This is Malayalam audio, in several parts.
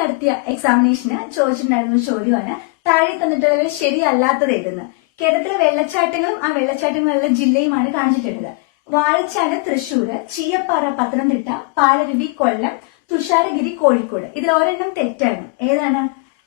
നടത്തിയ എക്സാമിനേഷന് ചോദിച്ചിട്ടുണ്ടായിരുന്ന ചോദ്യമാണ് താഴെ തന്നിട്ടുള്ളവർ ശരിയല്ലാത്തത് ഏതെന്ന് കേരളത്തിലെ വെള്ളച്ചാട്ടങ്ങളും ആ വെള്ളച്ചാട്ടങ്ങളുള്ള ജില്ലയുമാണ് കാണിച്ചിട്ടുള്ളത്. വാഴച്ചാൽ തൃശ്ശൂർ ചീയപ്പാറ പത്തനംതിട്ട പാലരുവി കൊല്ലം തുഷാരഗിരി കോഴിക്കോട്. ഇതിൽ ഒരെണ്ണം തെറ്റാണ്. ഏതാണ്?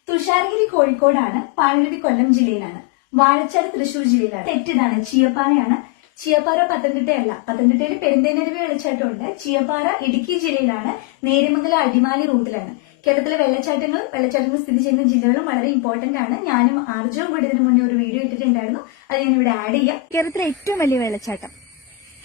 തുഷാരഗിരി കോഴിക്കോടാണ് പാലരുവി കൊല്ലം ജില്ലയിലാണ്. വാഴച്ചാൽ തൃശ്ശൂർ ജില്ലയിലാണ്. തെറ്റിതാണ്. ചീയപ്പാറയാണ്. ചീയപ്പാറ പത്തനംതിട്ടയല്ല. പത്തനംതിട്ടയിൽ പെരുന്തേനരുവി വെള്ളച്ചാട്ടമുണ്ട്. ചീയപ്പാറ ഇടുക്കി ജില്ലയിലാണ്. നേര്യമംഗല അടിമാലി റൂട്ടിലാണ്. കേരളത്തിലെ വെള്ളച്ചാട്ടങ്ങൾ വെള്ളച്ചാട്ടങ്ങൾ സ്ഥിതി ചെയ്യുന്ന ജില്ലകളും വളരെ ഇമ്പോർട്ടന്റ് ആണ്. ഞാനും ആർജവും കൂടി ഇതിനു മുന്നേ ഒരു വീഡിയോ ഇട്ടിട്ടുണ്ടായിരുന്നു. അത് ഞാൻ ഇവിടെ ആഡ് ചെയ്യാം. കേരളത്തിലെ ഏറ്റവും വലിയ വെള്ളച്ചാട്ടം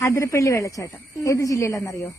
അതിരപ്പള്ളി വെള്ളച്ചാട്ടം. ഏത് ജില്ലയിലാണെന്നറിയോ?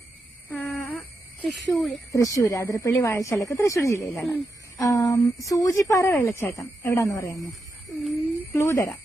തൃശ്ശൂർ തൃശ്ശൂർ അതിരപ്പള്ളി വാഴച്ചാലൊക്കെ തൃശ്ശൂർ ജില്ലയിലാണ്. സൂചിപ്പാറ വെള്ളച്ചാട്ടം എവിടാന്ന് പറയാമോ? ക്ലൂ തരാം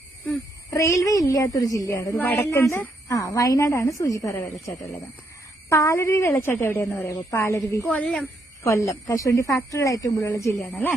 റെയിൽവേ ഇല്ലാത്തൊരു ജില്ലയാണ് ഒരു വടക്കൻ ആ വയനാടാണ് സൂചിപ്പാറ വെള്ളച്ചാട്ടം ഉള്ളത്. പാലരുവി വെള്ളച്ചാട്ടം എവിടെയാന്ന് പറയാമോ? പാലരുവി. കൊല്ലം. കൊല്ലം. കശുവണ്ടി ഫാക്ടറികൾ ഏറ്റവും കൂടുതലുള്ള ജില്ലയാണ് അല്ലെ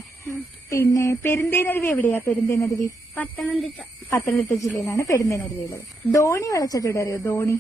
പിന്നെ പെരുന്തേനരുവി എവിടെയാ? പെരുന്തേനരുവി? പത്തനംതിട്ട. പത്തനംതിട്ട ജില്ലയിലാണ് പെരുന്തേനരുവി ഉള്ളത്. ധോണി വിളച്ചിട്ട് എവിടെ അറിയോ? ധോണി.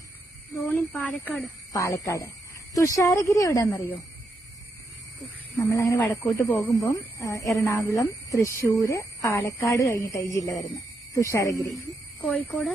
ധോണി പാലക്കാട്. പാലക്കാട്. തുഷാരഗിരി എവിടെയാണെന്നറിയോ? നമ്മളങ്ങനെ വടക്കോട്ട് പോകുമ്പം എറണാകുളം തൃശൂര് പാലക്കാട് കഴിഞ്ഞിട്ടാണ് ഈ ജില്ല വരുന്നത് തുഷാരഗിരി. കോഴിക്കോട്.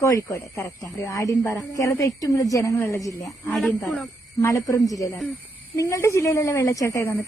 കോഴിക്കോട്. കറക്റ്റാണ് ആടിയൻപാറ കേരളത്തിൽ ഏറ്റവും കൂടുതൽ ജനങ്ങളുള്ള ജില്ല ആടിയൻപാറ മലപ്പുറം. ജില്ലയിലാണ്. നിങ്ങളുടെ ജില്ലയിലുള്ള വെള്ളച്ചാട്ടം ഏതാണ്?